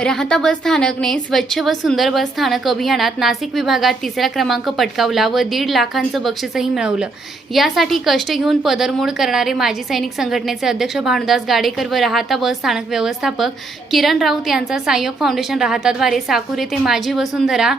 राहता बस स्थानकने स्वच्छ व सुंदर बस स्थानक अभियानात नाशिक विभागात तिसरा क्रमांक पटकावला व दीड लाखांचं बक्षीसही मिळवलं. यासाठी कष्ट घेऊन पदरमोड करणारे माजी सैनिक संघटनेचे अध्यक्ष भानुदास गाडेकर व राहता बस स्थानक व्यवस्थापक किरण राऊत यांचा संयोग फाउंडेशन राहताद्वारे साकूर येथे माझी वसुंधरा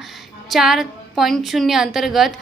चार पॉईंट शून्य अंतर्गत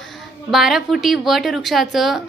बारा फुटी वट वृक्षाचं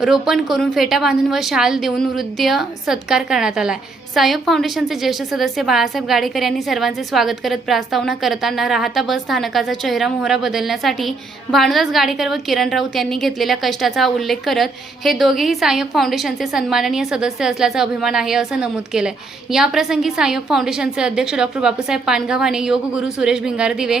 रोपण करून फेटा बांधून व शाल देऊन वृद्ध सत्कार करण्यात आला आहे संयोग फाउंडेशनचे ज्येष्ठ सदस्य बाळासाहेब गाडेकर यांनी सर्वांचे स्वागत करत प्रस्तावना करताना राहता बस स्थानकाचा चेहरा मोहरा बदलण्यासाठी भानुदास गाडेकर व किरण राऊत यांनी घेतलेल्या कष्टाचा उल्लेख करत हे दोघेही संयोग फाउंडेशनचे सन्माननीय सदस्य असल्याचा अभिमान आहे असं नमूद केलंय. याप्रसंगी संयोग फाउंडेशनचे अध्यक्ष डॉक्टर बापूसाहेब पानगावाने योगगुरू सुरेश भिंगार दिवे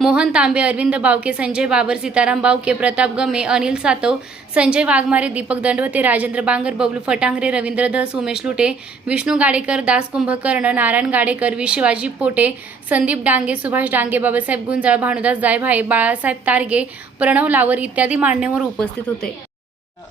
मोहन तांबे अरविंद बावके संजय बाबर सीताराम बावके प्रताप गमे अनिल सातव संजय वाघमारे दीपक दंडवते राजेंद्र बांगर बबलू फटांगरे रवींद्र धस उमेश लुटे विष्णू गाडेकर दास कुंभकर्ण नारायण गाडेकर वि शिवाजी पोटे संदीप डांगे सुभाष डांगे बाबासाहेब गुंजाळ भानुदास जायभाई बाळासाहेब तारगे प्रणव लावर इत्यादी मान्यवर उपस्थित होते.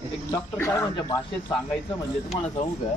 एक डॉक्टर साहेबांच्या भाषेत सांगायचं म्हणजे तुम्हाला सांगू का?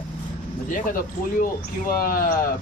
म्हणजे एखादा पोलिओ किंवा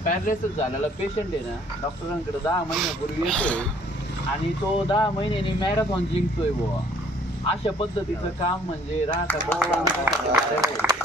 पॅरालिसिस झालेला पेशंट आहे ना डॉक्टरांकडे दहा महिन्यापूर्वी येतोय आणि तो दहा महिन्यांनी मॅरेथॉन जिंकतोय बुवा. अशा पद्धतीचं काम म्हणजे राहता परंतु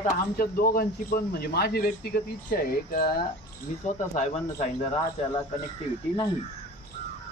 आता आमच्या दोघांची पण म्हणजे माझी व्यक्तिगत इच्छा आहे का मी स्वतः साहेबांना सांगितलं राहत्याला कनेक्टिव्हिटी नाही.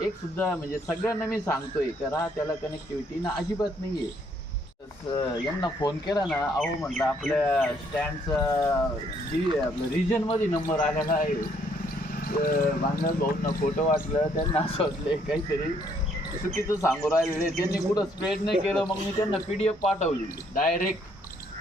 एक सुद्धा म्हणजे सगळ्यांना मी सांगतोय का राहत्याला कनेक्टिव्हिटी ना अजिबात नाहीये. आहे यांना फोन केला ना अहो म्हटलं आपल्या स्टँडचा जी आपल्या रिजनमध्ये नंबर आलेला आहे. तर भाऊंना फोटो वाटलं त्यांना असं वाटलं काहीतरी. चुकीचं सांगू राहिलेले त्यांनी कुठं स्प्रेड नाही केलं मग मी त्यांना पी डी एफ पाठवली. डायरेक्ट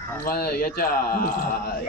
याच्या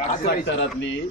हस्ताक्षरातली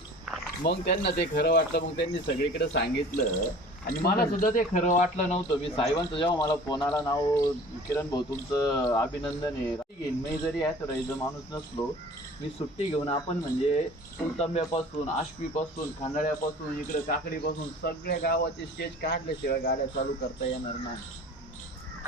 मग त्यांना ते खरं वाटलं मग त्यांनी सगळीकडे सांगितलं. आणि मला सुद्धा ते खरं वाटलं नव्हतं. मी साहेबांचं जेव्हा मला आला नाव किरण भाऊ तुमचं अभिनंदन आहे. घेईन. मी जरी ॲथोराईज माणूस नसलो मी सुट्टी घेऊन आपण म्हणजे कुलतांब्यापासून आष्टीपासून खांडाळ्यापासून इकडे काकडीपासून सगळ्या गावाचे स्टेज काढल्याशिवाय गाड्या चालू करता येणार नाही.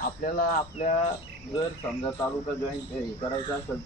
आपल्याला आपल्या जर समजा तालुका जॉईन हे करायचं असेल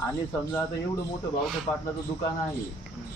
आणि समजा आता एवढं मोठं भाऊचं पाटलाचं दुकान आहे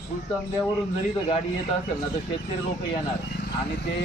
फुलतांब्यावरून जरी तर गाडी येत असेल ना तर शेतकरी लोक येणार आणि ते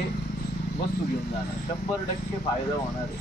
वस्तू घेऊन जाणार. शंभर टक्के फायदा होणार आहे.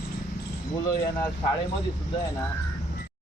मुलं येणार शाळेमध्ये सुद्धा येणार.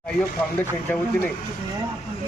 साईयोग फाउंडेशनच्या वतीने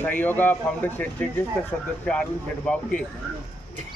साईयोगा फाउंडेशनचे ज्येष्ठ सदस्य अरुण शेटबावके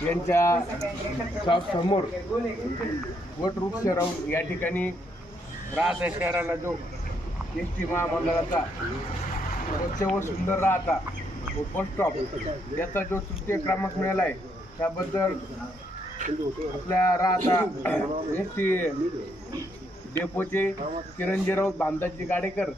यांच्या समोर वटवृक्ष राहून या ठिकाणी राहत्या शहराला जो एस टी महामंडळाचा स्वच्छ व सुंदर राहता. व बस स्टॉप याचा जो तृतीय क्रमांक मिळाला आहे त्याबद्दल आपल्या राहता एस टी डेपोचे किरणजीराव बांधाजी गाडेकर.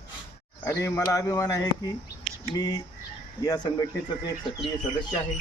आणि मला अभिमान आहे की मी या संघटनेचाच एक सक्रिय सदस्य आहे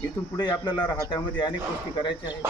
इथून पुढे आपल्याला राहत्यामध्ये अनेक गोष्टी करायच्या आहेत.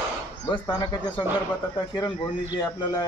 बस स्थानकाच्या संदर्भात आता किरण भोवनी जे आपल्याला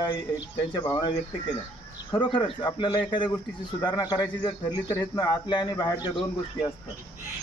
त्यांच्या भावना व्यक्त केल्या. खरोखरच आपल्याला एखाद्या गोष्टीची सुधारणा करायची जर ठरली तर हेच ना आतल्या आणि बाहेरच्या दोन गोष्टी असतात.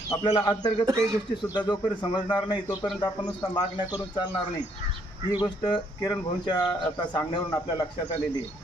आपल्याला अंतर्गत काही गोष्टीसुद्धा जोपर्यंत समजणार नाही तोपर्यंत आपण नुसता मागण्या करून चालणार नाही. ही गोष्ट किरण भाऊंच्या आता सांगण्यावरून आपल्या लक्षात आलेली आहे.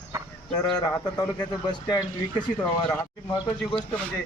तर राहता तालुक्याचं बस स्टँड विकसित व्हावं. राहते महत्त्वाची गोष्ट म्हणजे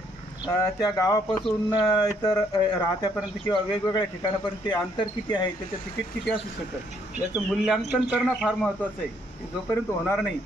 त्या गावापासून इतर राहत्यापर्यंत किंवा वेगवेगळ्या ठिकाणापर्यंत ते अंतर किती आहे त्याचं तिकीट किती असू शकतं? याचं मूल्यांकन करणं फार महत्त्वाचं आहे. जोपर्यंत होणार नाही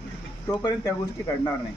तोपर्यंत त्या गोष्टी घडणार नाही.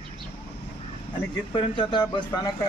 आणि जिथपर्यंत आता बस स्थानक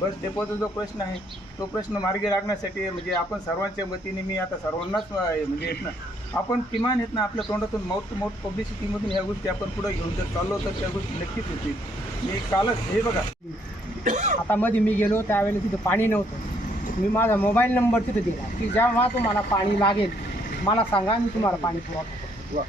बस डेपोचा जो प्रश्न आहे तो प्रश्न मार्गी लागण्यासाठी म्हणजे आपण सर्वांच्या वतीने मी आता सर्वांनाच म्हणजे येत ना आपण किमान येत ना आपल्या तोंडातून माउथ टू माउथ पब्लिसिटीमधून ह्या गोष्टी आपण पुढे घेऊन जर चाललो तर त्या गोष्टी नक्कीच होतील. म्हणजे मी कालच हे बघा. आता मध्ये मी गेलो त्यावेळेला तिथं पाणी नव्हतं. मी माझा मोबाईल नंबर तिथं दिला की जेव्हा तुम्हाला पाणी लागेल मला सांगा मी तुम्हाला पाणी पुरवतो.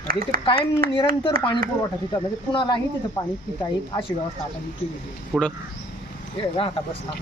करतो. म्हणजे ते कायम निरंतर पाणी पुरवठा तिथं म्हणजे कुणालाही तिथं पाणी पिता येईल अशी व्यवस्था केलेली आहे. पुढं हे राहता बसता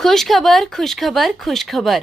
खुशखबर खुशखबर खुशखबर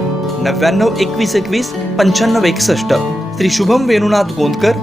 नव्याण्णव एकवीस एकवीस पंच्याण्णव एकसष्ट. श्री शुभम वेणुनाथ गोंदकर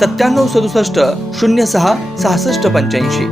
सत्त्याण्णव सदुसष्ट शून्य सहा सहासष्ट पंच्याऐंशी.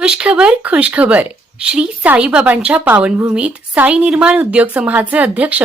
खुशखबर खुशखबर. श्री साईबाबांच्या पावनभूमीत साई निर्माण उद्योग समूहाचे अध्यक्ष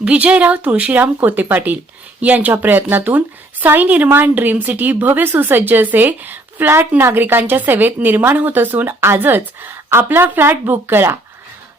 विजयराव तुळशीराम कोते पाटील यांच्या प्रयत्नातून साई निर्माण ड्रीम सिटी भव्य सुसज्ज असे फ्लॅट नागरिकांच्या सेवेत निर्माण होत असून आजच आपला फ्लॅट बुक करा.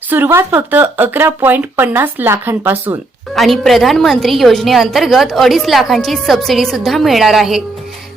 सुरुवात फक्त अकरा पॉइंट पन्नास लाखांपासून. आणि प्रधानमंत्री योजनेअंतर्गत अडीच लाखांची सबसिडी सुद्धा मिळणार आहे.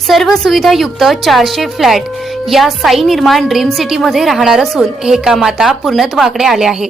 सर्व सुविधा युक्त चारशे फ्लॅट या साई निर्माण ड्रीम सिटी मध्ये राहणार असून हे काम आता पूर्णत्वाकडे आले आहे.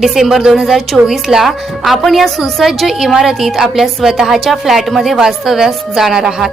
डिसेंबर दोन हजार चोवीस ला आपण या सुसज्ज इमारतीत आपल्या स्वतःच्या फ्लॅटमध्ये वास्तव्यास जाणार आहात.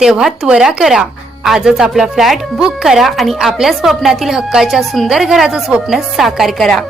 तेव्हा त्वरा करा. आजच आपला फ्लॅट बुक करा आणि आपल्या स्वप्नातील हक्काच्या सुंदर घराचं स्वप्न साकार करा.